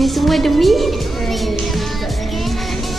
Ini semua demi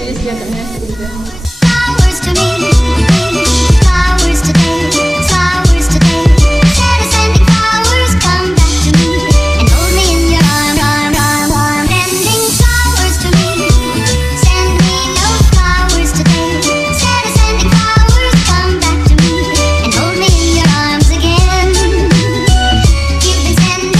Saya sudah tak menyaksikan juga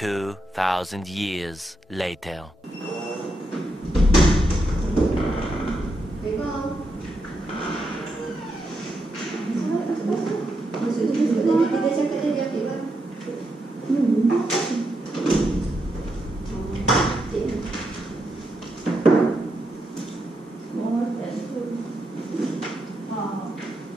2,000 years later.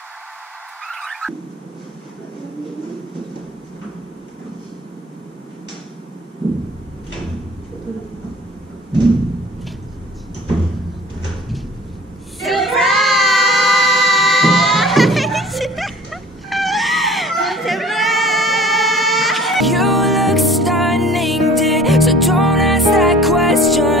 don't ask that question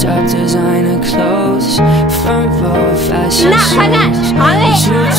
top designer clothes from row, fashion shows.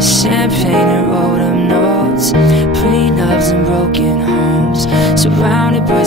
Champagne and rolled up notes, prenups and broken homes, surrounded by.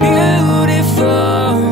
Beautiful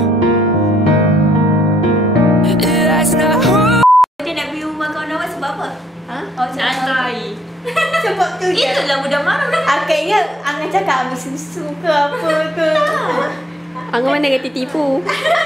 budak marah. Aku ingat Angan cakap ambil susu ke apa ke. Angah mana kata tipu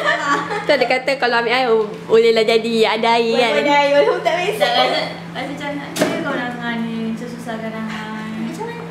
Tu ada kata kalau ambil air oh, Bolehlah jadi ada air kan Mana air walaupun tak Tak biasa. rasa rasa macam nak dia kau dengan ni macam susahkan. Macam mana?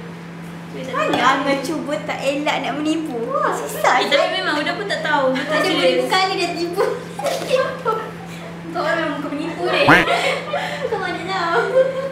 Mana Angan cuba tak elak nak menipu. Susah Eh, je. tapi memang budak pun tak tahu. Betul Ada serius. beribu kali dia tipu. Kau orang memang kau menipu deh. Kau.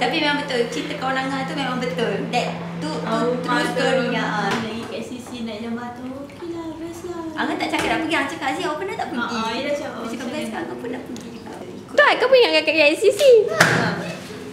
Tapi memang betul. Cerita kawan Angan tu memang betul. That tu tu Oh, true betul. story ah. Lagi kat sisi naik jambah tu. Okey lah, best lah. Angan tak cakap nak pergi, Angan cakap Aziz awak pernah tak pergi? Ah, dia dah cakap, Dia oh, cakap best kan Angan pernah pergi juga. Tak kau pun ingat kat KLCC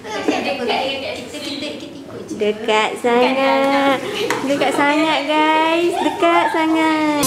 Dekat, dekat, kita, kita, kita ikut je. Dekat sangat Dekat sangat guys Dekat sangat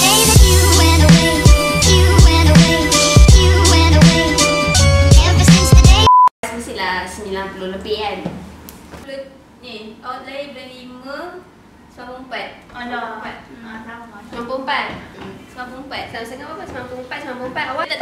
94 94 Sama-sama berapa? 94 94 Awak tak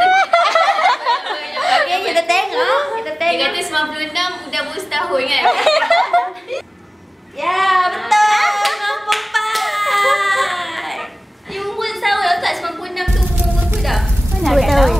Tapi kita tengok Kita Dia tengok kata 96 dah baru setahun kan? Ya, betul 94 You umur setahun Awak tak 96 tu umur berapa dah? Mana Dua tahun.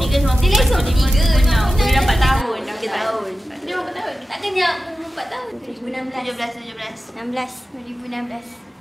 93, 94, Dia lagi seorang tiga 96. Dia dapat tahun. Dah tahun Dia berapa tahun? Takkan dia umur 4 tahun 2016 17, 17. 16 2016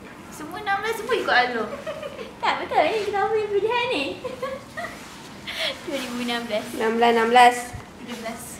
semua enam belas semua ikut Azlo. tak betul ni. Kita punya pilihan ni. 2016. 16, 16. 17.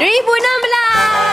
2016. 2016. 2016. 2016.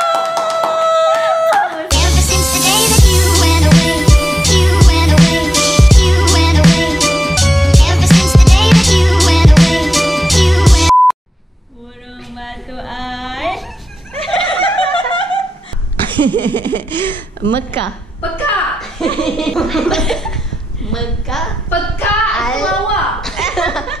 Mekah Pekak. Mekah Pekak. Al- Lawa.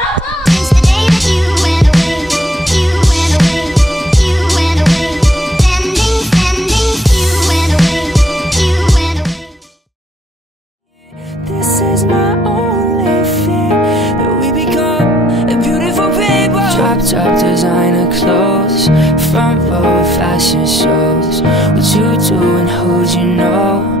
fashion shows. What you do and who'd you know?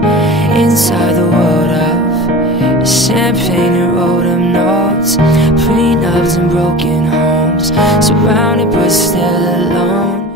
Inside the world of champagne and wrote up notes, prenups and broken homes. Surrounded but still alone.